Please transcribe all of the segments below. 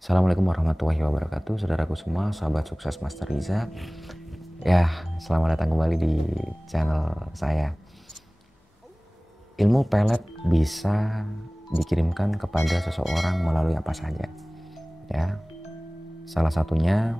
Assalamualaikum warahmatullahi wabarakatuh, saudaraku semua, sahabat sukses Master Riza. Ya, selamat datang kembali di channel saya. Ilmu pelet bisa dikirimkan kepada seseorang melalui apa saja. Ya. Salah satunya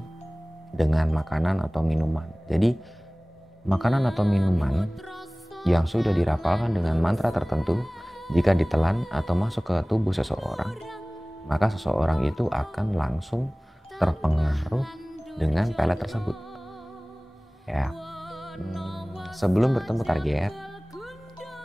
dengan makanan atau minuman. Jadi, makanan atau minuman yang sudah dirapalkan dengan mantra tertentu jika ditelan atau masuk ke tubuh seseorang maka seseorang itu akan langsung terpengaruh dengan pelet tersebut. Ya, hmm, sebelum bertemu target,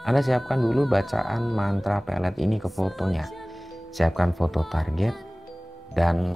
Anda siapkan dulu bacaan mantra pelet ini ke fotonya. Siapkan foto target dan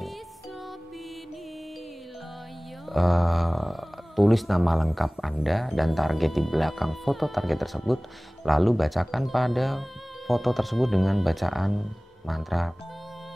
uh, tulis nama lengkap Anda dan target di belakang foto target tersebut, lalu bacakan pada foto tersebut dengan bacaan mantra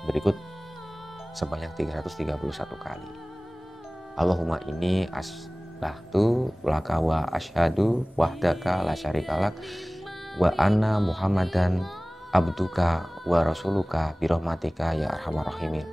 berikut sebanyak 331 kali. Allahumma ini asbahtu laka wa asyhadu wahdaka la syarikalak wa anna muhammadan abduka wa rasuluka birahmatika ya arhamar rahimin.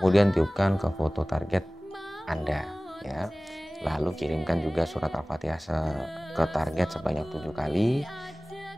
Kemudian tiupkan ke foto target Anda ya. Lalu kirimkan juga surat Al-Fatihah ke target sebanyak tujuh kali.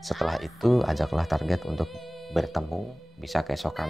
Setelah itu ajaklah target untuk bertemu bisa keesokan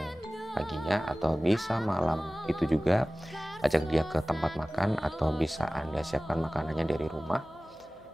paginya atau bisa malam. Itu juga ajak dia ke tempat makan atau bisa Anda siapkan makanannya dari rumah.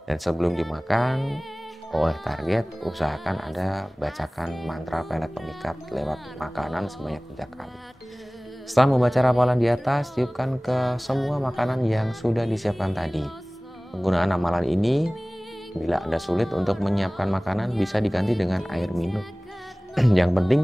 Dan sebelum dimakan oleh target usahakan Anda bacakan mantra pelet pemikat lewat makanan sebanyak tiga kali. Setelah membaca rapalan di atas tiupkan ke semua makanan yang sudah disiapkan tadi. Penggunaan amalan ini bila Anda sulit untuk menyiapkan makanan bisa diganti dengan air minum. Yang penting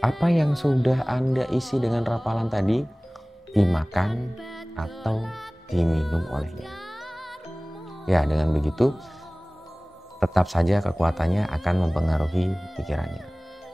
apa yang sudah Anda isi dengan rapalan tadi dimakan atau diminum olehnya. Ya, dengan begitu tetap saja kekuatannya akan mempengaruhi pikirannya.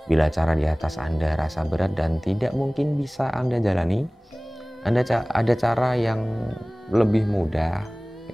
Bila cara di atas Anda rasa berat dan tidak mungkin bisa Anda jalani, Anda ada cara yang lebih mudah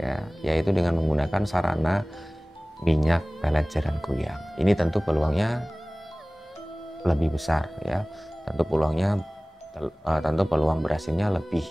ya, yaitu dengan menggunakan sarana minyak pelet jaran kuyang. Ini tentu peluangnya lebih besar ya tentu peluangnya uh, tentu peluang berhasilnya lebih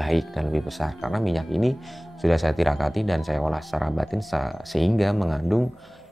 baik dan lebih besar karena minyak ini sudah saya tirakati dan saya olah secara batin sehingga mengandung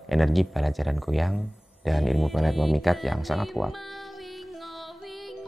energi pelajaran goyang dan ilmu pelet memikat yang sangat kuat.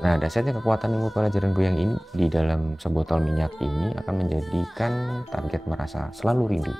Nah, dasarnya kekuatan ilmu pelajaran goyang ini di dalam sebotol minyak ini akan menjadikan target merasa selalu rindu,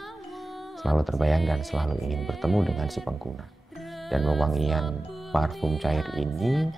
selalu terbayang dan selalu ingin bertemu dengan si pengguna. Dan wewangian parfum cair ini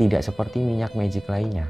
tidak seperti minyak magic lainnya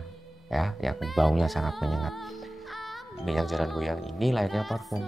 ya yang baunya sangat menyengat. Minyak jaran goyang ini layaknya parfum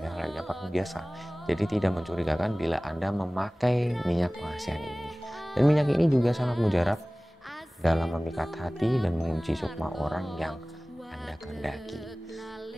ya layaknya parfum biasa. Jadi tidak mencurigakan bila anda memakai minyak pengasihan ini. Dan minyak ini juga sangat mujarab dalam memikat hati dan mengunci sukma orang yang anda kehendaki.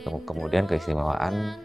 Kemudian keistimewaan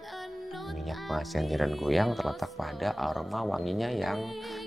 minyak jaran goyang terletak pada aroma wanginya yang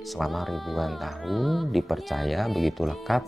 selama ribuan tahun dipercaya begitu lekat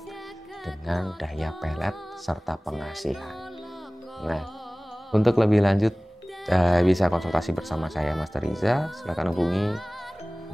dengan daya pelet serta pengasihan. Nah, untuk lebih lanjut eh, bisa konsultasi bersama saya Master Riza. Silahkan hubungi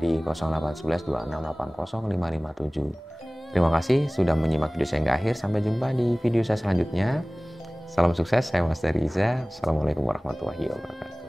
di 081126805557. Terima kasih sudah menyimak video saya hingga akhir. Sampai jumpa di video saya selanjutnya. Salam sukses, saya Master Riza. Assalamualaikum warahmatullahi wabarakatuh.